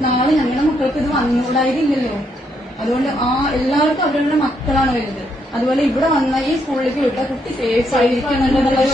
നാളെ ഞങ്ങളുടെ മക്കൾക്ക് ഇത് വന്നുകൂടായിരുന്നില്ലല്ലോ. അതുകൊണ്ട് ആ എല്ലാവർക്കും അവരവരുടെ മക്കളാണ് വരുന്നത് അതുപോലെ ഇവിടെ വന്ന ഈ സ്കൂളിലേക്ക് വിട്ട കുട്ടി സേഫ് ആയിരിക്കും എന്നുള്ള ഒരു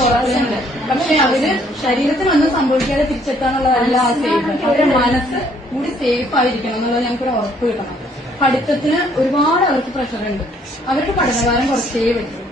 പക്ഷെ അവർ ശരീരത്തിനൊന്നും സംഭവിക്കാതെ തിരിച്ചെത്താനുള്ളതല്ല ആ സേഫ് അവരുടെ മനസ്സ് കൂടി സേഫ് ആയിരിക്കണം എന്നുള്ളത് ഞങ്ങൾക്ക് ഒരു ഉറപ്പ് കിട്ടണം. പഠിത്തത്തിന് ഒരുപാട് അവർക്ക് പ്രഷർ ഉണ്ട്. അവർക്ക് പഠനകാലം കുറച്ചേ പറ്റും.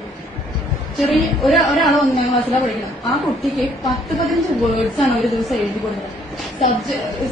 ചെറിയ ഒരു ഒരാൾ ഒന്നാം ക്ലാസ്സിലാണ് പഠിക്കണം. ആ കുട്ടിക്ക് പത്ത് പതിനഞ്ച് വേർഡ്സ് ആണ് ഒരു ദിവസം എഴുതി കൊടുക്കുന്നത്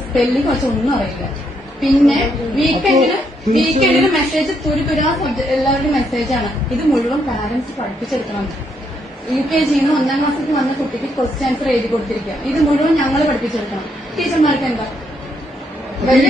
സ്പെല്ലിംഗ് കുറച്ച് ഒന്നും അറിയില്ല. പിന്നെ വീക്കെൻഡിൽ വീക്കെൻഡിൽ മെസ്സേജ് തുരു തുരാ എല്ലാവരുടെയും മെസ്സേജാണ് ഇത് മുഴുവൻ പാരന്റ്സ് പഠിപ്പിച്ചെടുക്കണം. യു കെ ജിന്ന് ഒന്നാം ക്ലാസ്സിൽ വന്ന കുട്ടിക്ക് ക്വസ്റ്റ്യൻ ആൻസർ എഴുതി കൊടുത്തിരിക്കുക. ഇത് മുഴുവൻ ഞങ്ങൾ പഠിപ്പിച്ചെടുക്കണം. ടീച്ചർമാർക്ക് എന്താ? വലിയ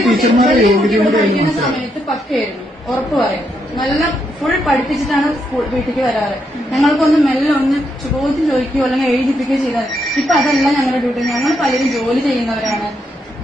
യോഗ്യതയോടെ പഠിക്കുന്ന സമയത്ത് പക്കയായിരുന്നു ഉറപ്പ് പറയാം. നല്ല ഫുൾ പഠിപ്പിച്ചിട്ടാണ് സ്കൂൾ വീട്ടിലേക്ക് വരാറ്. ഞങ്ങൾക്കൊന്ന് മെല്ലെ ഒന്ന് ചോദ്യം ചോദിക്കുകയോ അല്ലെങ്കിൽ എഴുതിപ്പിക്കുകയോ ചെയ്താൽ ഇപ്പൊ അതല്ല ഞങ്ങളുടെ ഡ്യൂട്ടി ഞങ്ങൾ പലരും ജോലി ചെയ്യുന്നവരാണ്.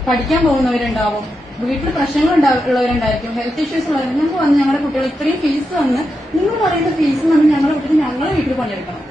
പഠിക്കാൻ പോകുന്നവരുണ്ടാവും. വീട്ടിൽ പ്രശ്നങ്ങൾ ഉള്ളവരുണ്ടായിരിക്കും. ഹെൽത്ത് ഇഷ്യൂസ് ഉള്ളവരും ഞങ്ങൾക്ക് വന്ന് ഞങ്ങളുടെ കുട്ടികൾ ഇത്രയും ഫീസ് വന്ന് നിങ്ങൾ പറയുന്ന ഫീസ് വന്ന് ഞങ്ങളുടെ കുട്ടികൾ ഞങ്ങളെ വീട്ടിൽ പണിയെടുക്കണം.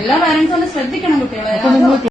എല്ലാ പാരന്റ്സും ഒന്ന് ശ്രദ്ധിക്കണം കുട്ടികളെ.